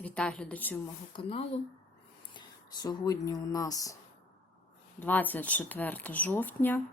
Вітаю глядачів мого каналу. Сьогодні у нас 24 жовтня.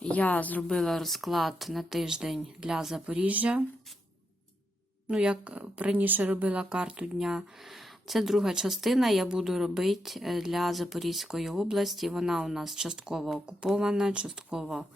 Я зробила розклад на тиждень для Запоріжжя. Ну, як раніше робила карту дня. Це друга частина, я буду робити е, для Запорізької області. Вона у нас частково окупована, частково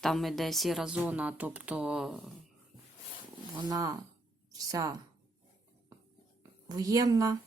там іде сіра зона, тобто вона вся воєнна,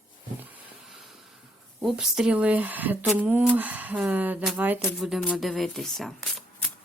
обстріли. Тому е, давайте будемо дивитися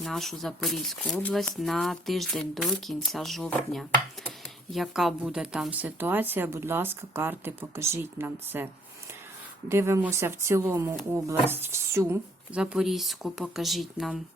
нашу Запорізьку область на тиждень до кінця жовтня. Яка буде там ситуація? Будь ласка, карти, покажіть нам це. Дивимося в цілому область всю Запорізьку, покажіть нам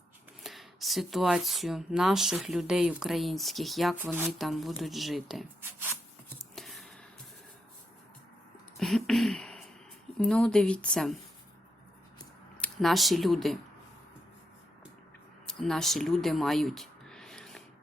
ситуацію наших людей українських, як вони там будуть жити. Ну, дивіться, наші люди. Наші люди мають,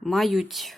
мають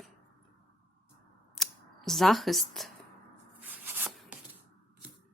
захист,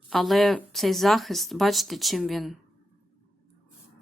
але цей захист, бачите, чим він,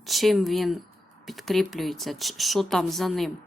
чим він підкріплюється, що там за ним.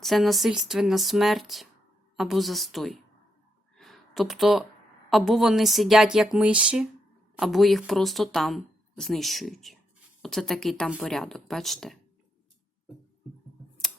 Це насильственна смерть або застой. Тобто, або вони сидять як миші, або їх просто там знищують. Оце такий там порядок, бачите?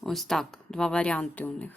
Ось так, два варіанти у них.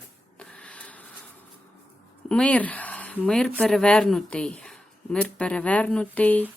Мир, мир перевернутий. Мир перевернутий.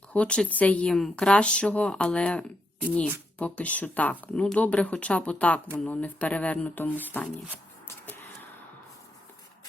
Хочеться їм кращого, але ні, поки що так. Ну, добре, хоча б отак воно, не в перевернутому стані.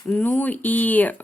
Ну і е,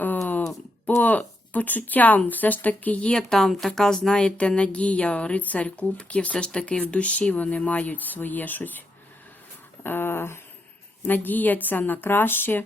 по почуттям все ж таки є там така, знаєте, надія, рицарь Кубків, все ж таки в душі вони мають своє щось. Е, надіяться на краще.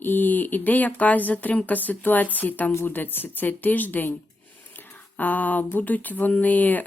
І іде якась затримка ситуації, там буде цей тиждень. Будуть вони.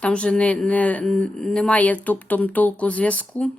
Там вже не, не, немає тобто, толку зв'язку.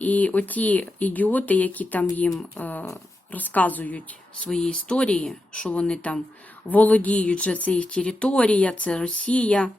І оті ідіоти, які там їм е, розказують свої історії, що вони там володіють, що це їх територія, це Росія.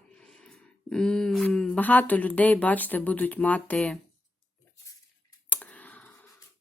Багато людей, бачите, будуть мати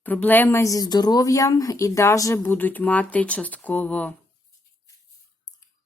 проблеми зі здоров'ям і навіть будуть мати частково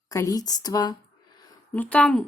каліцтва. Ну, там,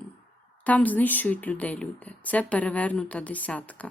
там знищують людей люди. Це перевернута десятка.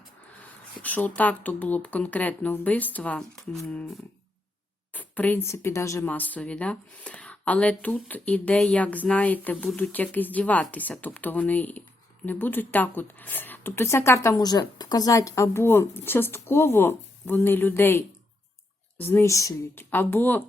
Якщо так, то було б конкретно вбивства, в принципі, навіть масові. Да? Але тут іде, як знаєте, будуть як і здіватися. Тобто вони не будуть так от. Тобто ця карта може показати, або частково вони людей знищують, або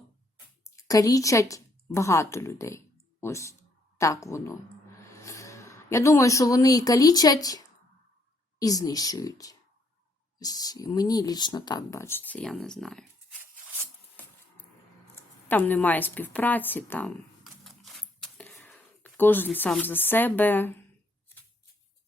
калічать багато людей. Ось так воно. Я думаю, що вони і калічать, і знищують. Мені лічно так бачиться, я не знаю. Там немає співпраці, там кожен сам за себе.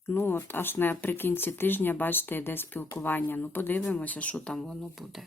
Ну, от аж наприкінці тижня, бачите, йде спілкування. Ну, подивимося, що там воно буде.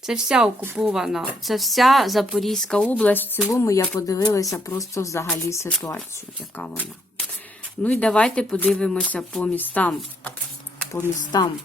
Це вся окупована, це вся Запорізька область. В цілому я подивилася просто взагалі ситуацію, яка вона. Ну і давайте подивимося по містам. По містам.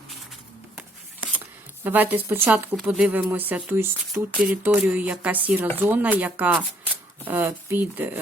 Давайте спочатку подивимося ту, ту територію, яка сіра зона, яка е, під е,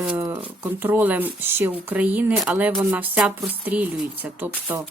контролем ще України, але вона вся прострілюється. Тобто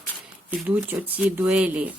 йдуть оці дуелі.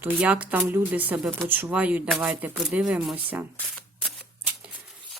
То як там люди себе почувають, давайте подивимося.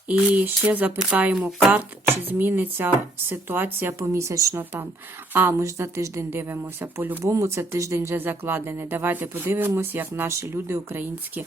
І ще запитаємо карт, чи зміниться ситуація помісячно там. А, ми ж на тиждень дивимося. По-любому, це тиждень вже закладений. Давайте подивимося, як наші люди українські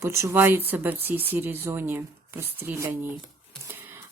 почувають себе в цій сірій зоні простріляній.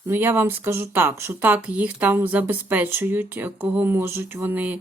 Ну, я вам скажу так, що так, їх там забезпечують, кого можуть вони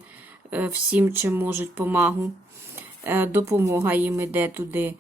всім, чим можуть помагу. Допомога їм іде туди.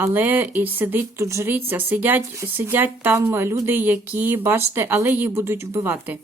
Але і сидить тут жриця, сидять сидять там люди, які, бачите, але їх будуть вбивати.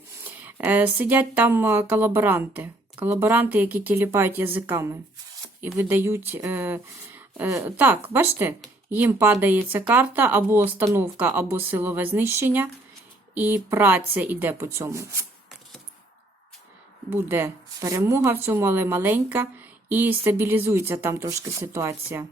Сидять там колаборанти, колаборанти, які тіліпають язиками. і видають. Е, е, так, бачите, їм падає ця карта або остановка, або силове знищення, і праця йде по цьому. Буде перемога в цьому, але маленька, і стабілізується там трошки ситуація.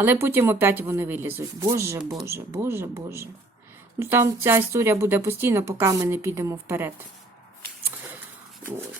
Але потім опять вони вилізуть. Боже, Боже, Боже, Боже. Ну там ця історія буде постійно, поки ми не підемо вперед.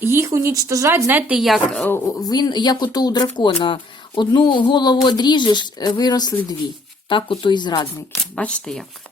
Їх унічтожать, знаєте, як е, він, як ото у дракона. Одну голову одріжеш, е, виросли дві. Так ото і зрадники. Бачите як?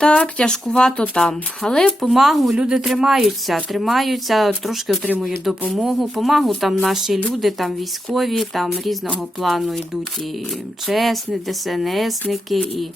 Так, тяжкувато там. Але помагу люди тримаються, тримаються, трошки отримують допомогу. Помагу там наші люди, там військові, там різного плану йдуть і МЧСники, ДСНСники, і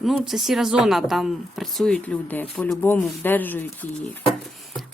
ну, це сіра зона, там працюють люди, по-любому вдержують її.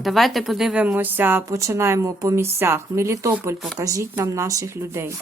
Давайте подивимося, починаємо по місцях. Мелітополь, покажіть нам наших людей.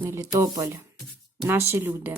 Мелітополь, наші люди.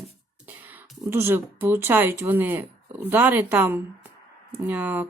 Дуже получають вони удари там,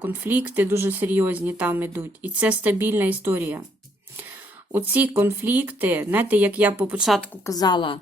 конфлікти дуже серйозні там ідуть. І це стабільна історія. Оці конфлікти, знаєте, як я по початку казала,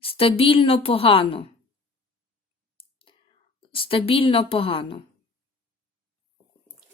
стабільно погано. Стабільно погано.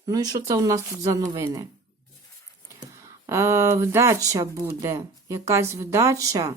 Ну і що це у нас тут за новини? Е, вдача буде. Якась вдача.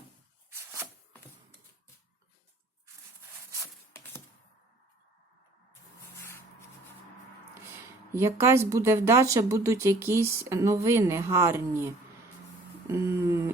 Якась буде вдача, будуть якісь новини гарні.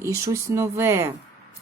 І щось нове.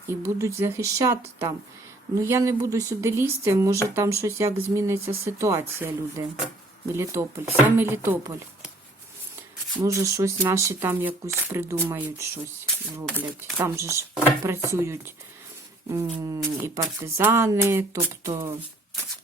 І будуть захищати там. Ну, я не буду сюди лізти, може там щось як зміниться ситуація, люди. Мелітополь. Це Мелітополь. Може, щось наші там якусь придумають, щось роблять. Там же ж працюють і партизани. Тобто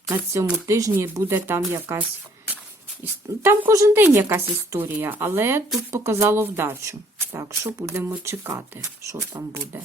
на цьому тижні буде там якась. Там кожен день якась історія, але тут показало вдачу. Так, що будемо чекати, що там буде.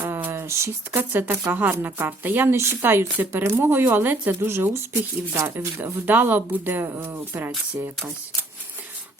Е, Шістка це така гарна карта. Я не вважаю це перемогою, але це дуже успіх і вда- вда- вдала буде е, операція якась.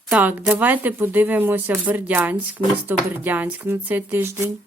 Так, давайте подивимося Бердянськ, місто Бердянськ на цей тиждень.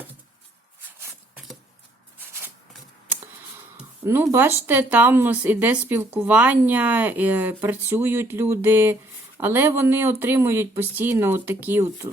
Ну, бачите, там іде спілкування, працюють люди, але вони отримують постійно от такі от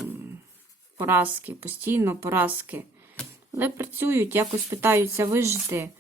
поразки, постійно поразки. Але працюють, якось питаються вижити.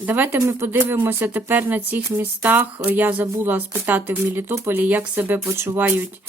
Давайте ми подивимося тепер на цих містах. Я забула спитати в Мелітополі, як себе почувають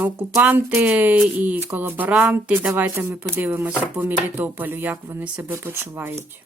окупанти і колаборанти. Давайте ми подивимося по Мелітополю, як вони себе почувають.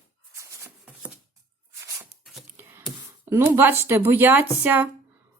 Ну, бачите, бояться,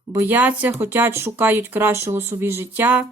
бояться, хочуть, шукають кращого собі життя,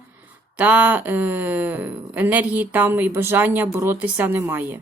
та е, енергії там і бажання боротися немає.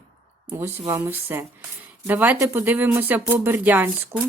Ось вам і все. Давайте подивимося по Бердянську.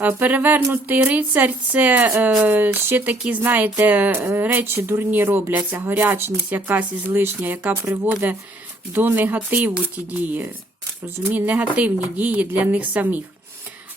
Е, Перевернутий рицар це е, ще такі, знаєте, е, речі дурні робляться, горячність якась ізлишня, яка приводить до негативу ті дії. Розумієте, негативні дії для них самих.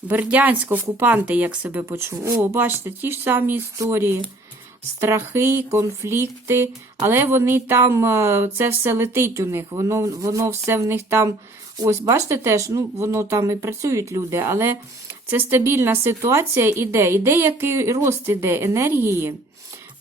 Бердянськ, окупанти, як себе почув. О, бачите, ті ж самі історії. Страхи, конфлікти, але вони там, е, це все летить у них, воно, воно все в них там, ось, бачите теж, ну, воно там і працюють люди, але це стабільна ситуація іде. Іде який рост іде енергії.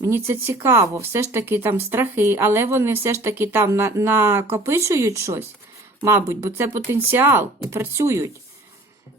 Мені це цікаво, все ж таки там страхи, але вони все ж таки там накопичують щось, мабуть, бо це потенціал і працюють.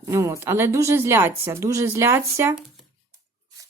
От, але дуже зляться, дуже зляться.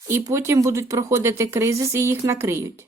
І потім будуть проходити кризис і їх накриють.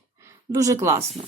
Дуже класно.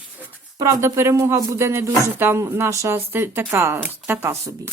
Правда, перемога буде не дуже там наша така, така собі.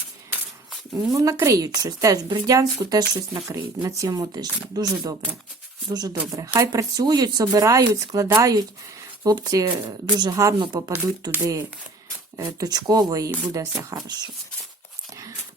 Ну, накриють щось. Теж Бердянську теж щось накриють на цьому тижні. Дуже добре. Дуже добре. Хай працюють, собирають, складають. Хлопці дуже гарно попадуть туди е, точково і буде все хорошо.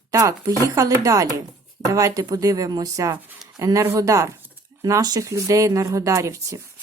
Так, поїхали далі. Давайте подивимося Енергодар. Наших людей, енергодарівців.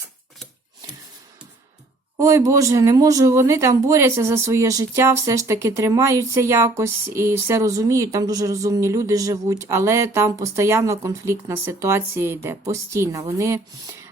Ой Боже, не можу, вони там борються за своє життя, все ж таки тримаються якось і все розуміють, там дуже розумні люди живуть, але там постійно конфліктна ситуація йде. Постійно. Вони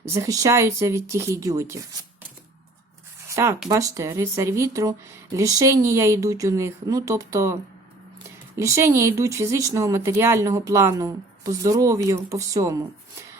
захищаються від тих ідіотів. Так, бачите, рицарь вітру, лішення йдуть у них. Ну, тобто, лішення йдуть фізичного, матеріального плану, по здоров'ю, по всьому.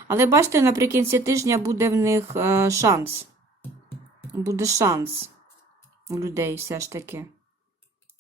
Але бачите, наприкінці тижня буде в них е, шанс. Буде шанс у людей все ж таки.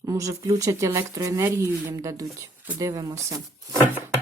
Може, включать електроенергію їм дадуть. Подивимося.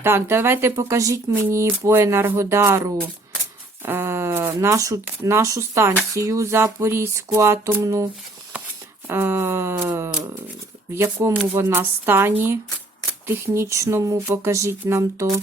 Так, давайте покажіть мені по Енергодару е, нашу, нашу станцію Запорізьку атомну. Е, в якому вона стані технічному, покажіть нам то.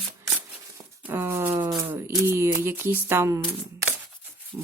Е, і якісь там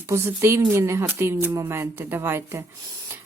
позитивні, негативні моменти. Давайте.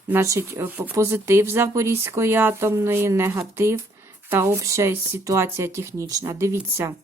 Значить, е, позитив Запорізької атомної, негатив та обща ситуація технічна. Дивіться.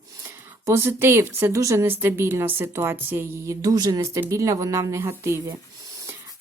Позитив це дуже нестабільна ситуація її, дуже нестабільна, вона в негативі.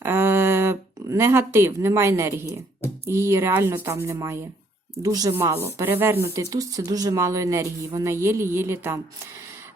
Е, негатив, немає енергії. Її реально там немає. Дуже мало. Перевернутий туз це дуже мало енергії. Вона єлі-єлі там.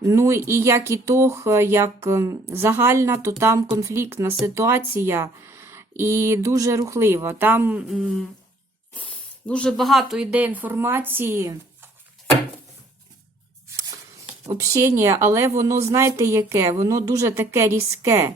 Ну і як ітог, е, як ем, загальна, то там конфліктна ситуація і дуже рухлива. Там дуже багато йде інформації, общення, але воно, знаєте, яке? Воно дуже таке різке.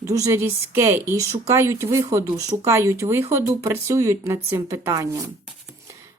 Дуже різке. І шукають виходу, шукають виходу, працюють над цим питанням.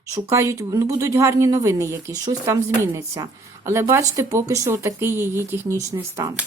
Шукають, ну будуть гарні новини якісь, щось там зміниться. Але бачите, поки що такий її технічний стан.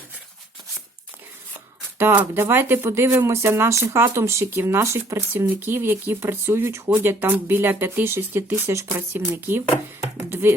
Так, давайте подивимося наших атомщиків, наших працівників, які працюють, ходять там біля 5-6 тисяч працівників,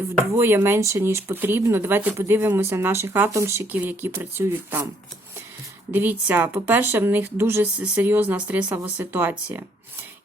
вдвоє менше, ніж потрібно. Давайте подивимося наших атомщиків, які працюють там. Дивіться, по-перше, в них дуже серйозна стресова ситуація.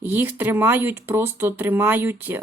Їх тримають, просто тримають е,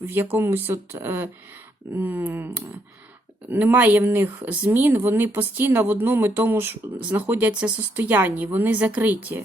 в- якомусь от. Е, немає в них змін, вони постійно в одному і тому ж знаходяться состоянні, вони закриті,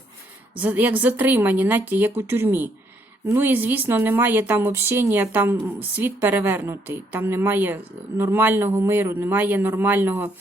як затримані, знаєте, як у тюрмі. Ну і, звісно, немає там общення, там світ перевернутий, там немає нормального миру, немає нормального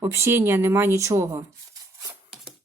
общення, немає нічого.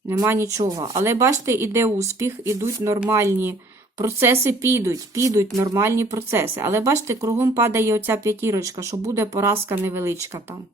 Нема нічого. Але бачите, іде успіх, ідуть нормальні процеси, підуть, підуть нормальні процеси. Але бачите, кругом падає оця п'ятірочка, що буде поразка невеличка там.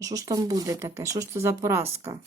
Що ж там буде таке? Що ж це за поразка?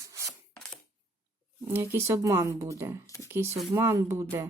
Якийсь обман буде. Якийсь обман буде.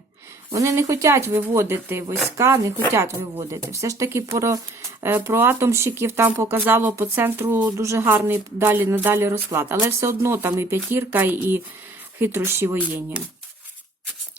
Вони не хочуть виводити війська, не хочуть виводити. Все ж таки про, е, про атомщиків там показало по центру дуже гарний далі надалі розклад. Але все одно там і п'ятірка, і хитрощі воєнні.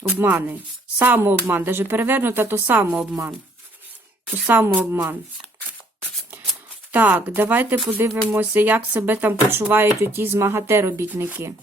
Обмани. Самообман. Даже перевернута, то самообман. То самообман. Так, давайте подивимося, як себе там почувають оті змагате-робітники.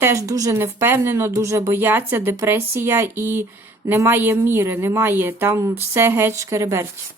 Теж дуже невпевнено, дуже бояться, депресія і немає міри, немає. Там все геть шкереберть.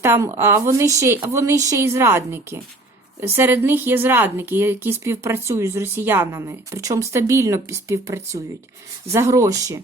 Там, а вони ще, вони ще і зрадники. Серед них є зрадники, які співпрацюють з росіянами, причому стабільно співпрацюють за гроші.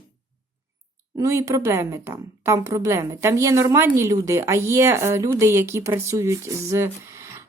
Ну і проблеми там. Там проблеми. Там є нормальні люди, а є е, люди, які працюють з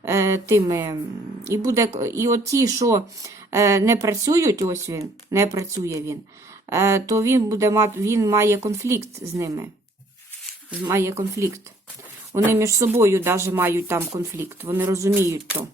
е, тими. І буде і от що не працюють, ось він, не працює він, е, то він буде мати, він має конфлікт з ними. Має конфлікт. Вони між собою навіть мають там конфлікт. Вони розуміють то.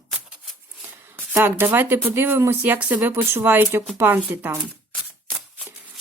Так, давайте подивимось, як себе почувають окупанти там.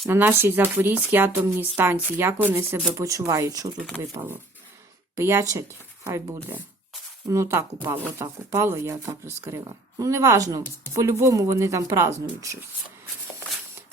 На нашій Запорізькій атомній станції. Як вони себе почувають? Що тут випало? Пиячать? Хай буде. Ну так упало, отак упало, я так розкрила. Ну, неважно. По-любому вони там празднують щось.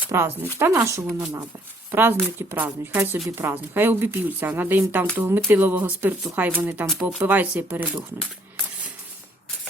Празднують. Та на що воно надо? Празднують і празднують. Хай собі празднують. Хай обіп'ються. Надо їм там того метилового спирту, хай вони там попиваються і передохнуть.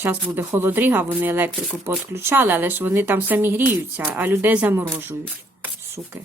Зараз буде холодріга, вони електрику підключали, але ж вони там самі гріються, а людей заморожують. Суки.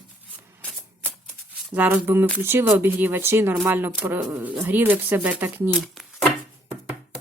Зараз би ми включили обігрівачі, нормально гріли б себе, так ні.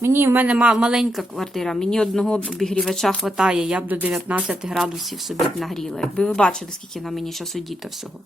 Мені в мене маленька квартира, мені одного обігрівача хватає, я б до 19 градусів собі нагріла. Якби ви бачили, скільки на мені зараз одіто всього.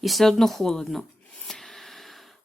І все одно холодно.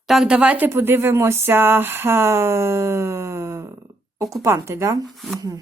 Так, давайте подивимося. Е- окупанти, да? Угу.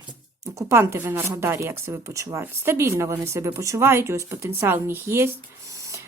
Окупанти в Енергодарі як себе почувають? Стабільно вони себе почувають, ось потенціал в них є.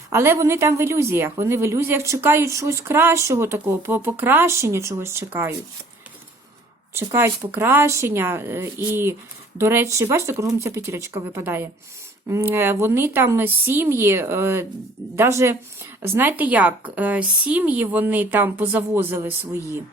Але вони там в ілюзіях. Вони в ілюзіях чекають щось кращого такого, по- покращення чогось чекають. Чекають покращення. е, І, до речі, бачите, кругом ця п'ятірочка випадає. Е, Вони там сім'ї, е, даже, знаєте як, е, сім'ї вони там позавозили свої.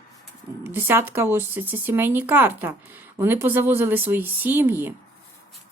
Десятка ось це, це сімейні карта. Вони позавозили свої сім'ї.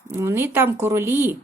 Вони там королі.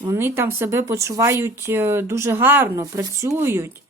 Вони там себе почувають е, дуже гарно, працюють,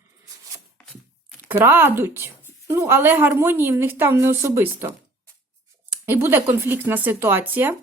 крадуть. Ну, але гармонії в них там не особисто. І буде конфліктна ситуація.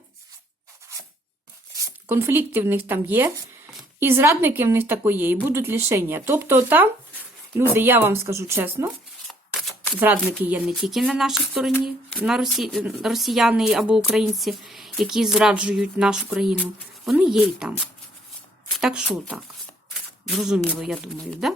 Конфлікти в них там є. І зрадники в них такої є, і будуть лишення. Тобто там, люди, я вам скажу чесно, зрадники є не тільки на нашій стороні, на росі... росіяни або українці, які зраджують нашу країну. Вони є і там. Так що так? Зрозуміло, я думаю, да?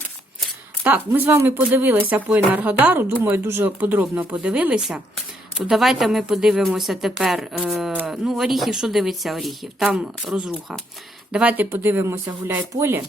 Так, ми з вами подивилися по Енергодару, думаю, дуже подробно подивилися. То давайте ми подивимося тепер. Е, ну, Оріхів, що дивиться Оріхів? Там розруха. Давайте подивимося гуляй поле.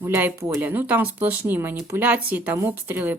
Гуляй поле. Ну, там сплошні маніпуляції, там обстріли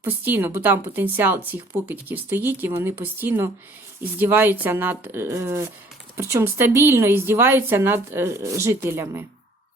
постійно, бо там потенціал цих покидьків стоїть, і вони постійно іздіваються над, е, причому стабільно іздіваються над е, жителями.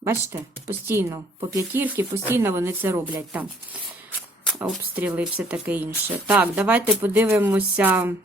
Бачите? Постійно, по п'ятірки, постійно вони це роблять там. Обстріли і все таке інше. Так, давайте подивимося.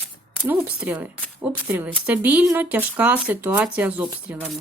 Ну, обстріли. Обстріли. Стабільно, тяжка ситуація з обстрілами.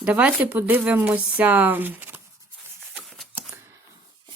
Давайте подивимося.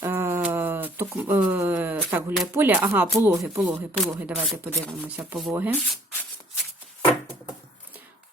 Е, е, так, гуляй поле. Ага, пологи, пологи, пологи. Давайте подивимося. Пологи.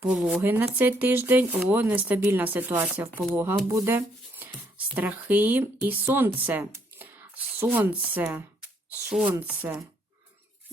Пологи на цей тиждень. О, нестабільна ситуація в пологах буде. Страхи і сонце. Сонце. Сонце.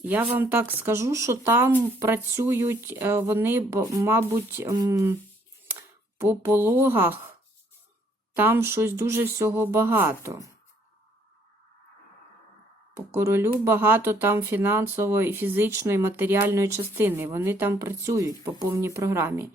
Я вам так скажу, що там працюють е, вони, мабуть, по пологах. Там щось дуже всього багато. По королю багато там фінансової, фізичної, матеріальної частини. Вони там працюють по повній програмі.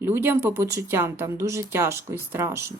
Людям по почуттям там дуже тяжко і страшно.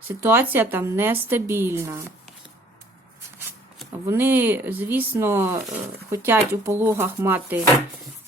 Ситуація там нестабільна. Вони, звісно, е, хочуть у пологах мати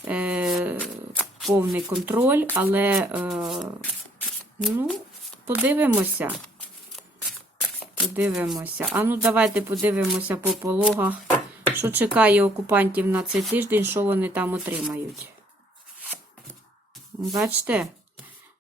е, повний контроль, але е, ну, подивимося. Подивимося. А ну, давайте подивимося по пологах, що чекає окупантів на цей тиждень, що вони там отримають. Бачите?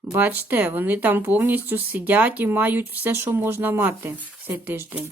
Бачите, вони там повністю сидять і мають все, що можна мати цей тиждень.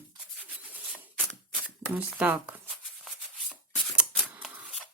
Ось так.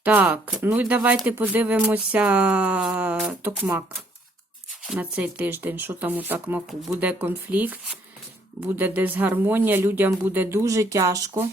Так, ну і давайте подивимося токмак на цей тиждень. Що там у токмаку? Буде конфлікт, буде дисгармонія, людям буде дуже тяжко.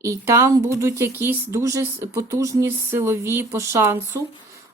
І там будуть якісь дуже потужні силові по шансу,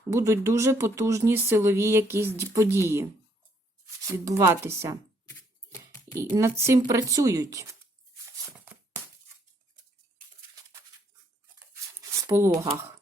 будуть дуже потужні силові якісь події відбуватися. І над цим працюють. Пологах.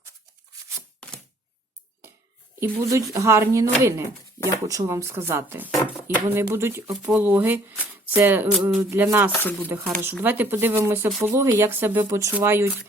І будуть гарні новини, я хочу вам сказати. І вони будуть пологи. Це е, для нас це буде хорошо. Давайте подивимося пологи, як себе почувають,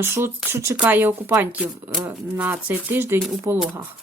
що, що чекає окупантів е, на цей тиждень у пологах.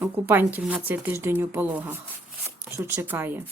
Окупантів на цей тиждень у пологах. Що чекає?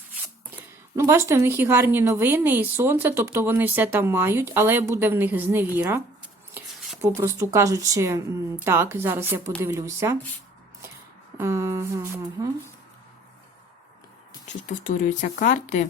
Ну, бачите, в них і гарні новини, і сонце, тобто вони все там мають, але буде в них зневіра. Попросту кажучи, так, зараз я подивлюся. Ага. Щось повторюються карти.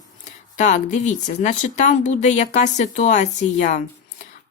Так, дивіться, значить, там буде якась ситуація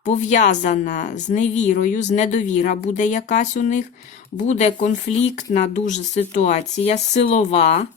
пов'язана з невірою, з недовіра буде якась у них. Буде конфліктна дуже ситуація, силова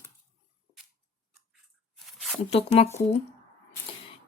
у токмаку.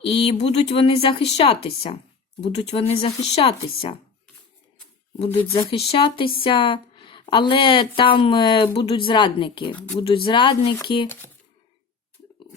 І будуть вони захищатися. Будуть вони захищатися. Будуть захищатися, але там е, будуть зрадники. Будуть зрадники.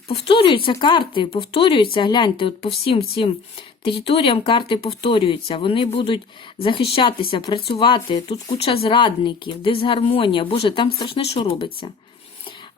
Повторюються карти, повторюються, гляньте, от по всім цим Територіям карти повторюються, вони будуть захищатися, працювати. Тут куча зрадників, дисгармонія. Боже, там страшне, що робиться.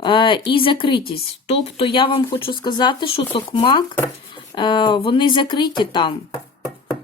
Е, і закритість. Тобто, я вам хочу сказати, що Токмак, е, вони закриті там.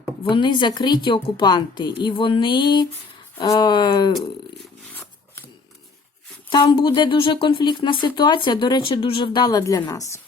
Вони закриті окупанти. І вони. Е, там буде дуже конфліктна ситуація, до речі, дуже вдала для нас.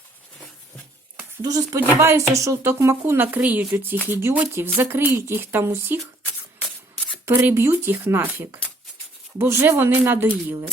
Дуже сподіваюся, що в Токмаку накриють оцих ідіотів, закриють їх там усіх, переб'ють їх нафіг, бо вже вони надоїли.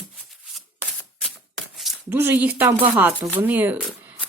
Дуже їх там багато. Вони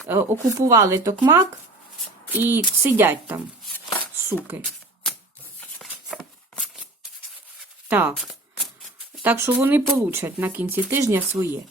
е, окупували Токмак і сидять там, суки. Так. Так що вони получать на кінці тижня своє.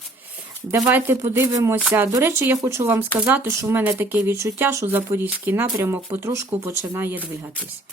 Давайте подивимося. До речі, я хочу вам сказати, що в мене таке відчуття, що запорізький напрямок потрошку починає двигатись.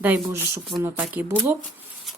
Дай Боже, щоб воно так і було.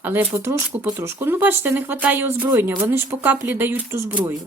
Але потрошку, потрошку. Ну, бачите, не вистачає озброєння. Вони ж по каплі дають ту зброю.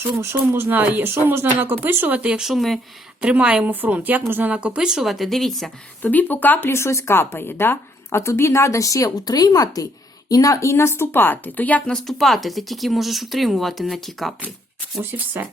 Що, що, можна, що можна накопичувати, якщо ми тримаємо фронт? Як можна накопичувати? Дивіться, тобі по каплі щось капає, да? а тобі треба ще утримати і, на, і наступати. То як наступати? Ти тільки можеш утримувати на ті каплі. Ось і все.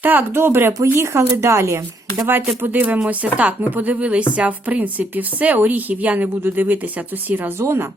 Так, добре, поїхали далі. Давайте подивимося. Так, ми подивилися, в принципі, все. Оріхів я не буду дивитися, то сіра зона.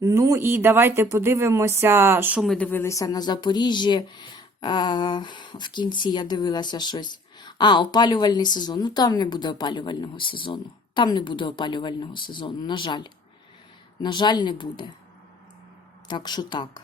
Ну і давайте подивимося, що ми дивилися на Запоріжжі. Е, в кінці я дивилася щось. А, опалювальний сезон. Ну там не буде опалювального сезону. Там не буде опалювального сезону, на жаль. На жаль, не буде. Так що так.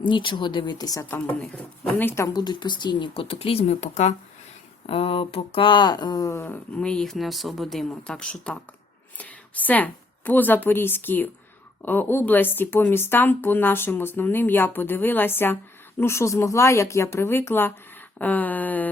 Нічого дивитися там у них. У них там будуть постійні котоклізми, поки, е, поки е, ми їх не освободимо. Так що так. Все. По Запорізькій е, області, по містам, по нашим основним я подивилася. Ну, що змогла, як я привикла. Е,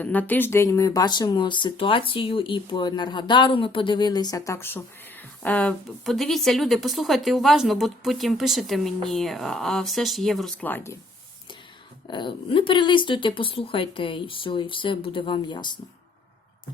На тиждень ми бачимо ситуацію і по Енергодару ми подивилися. Так що е, подивіться, люди, послухайте уважно, бо потім пишете мені, а все ж є в розкладі. Не перелистуйте, послухайте, і все, і все буде вам ясно.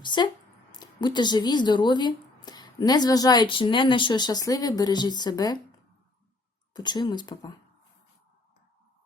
Все. Будьте живі, здорові. Незважаючи не на що щасливі, бережіть себе. Почуємось, папа.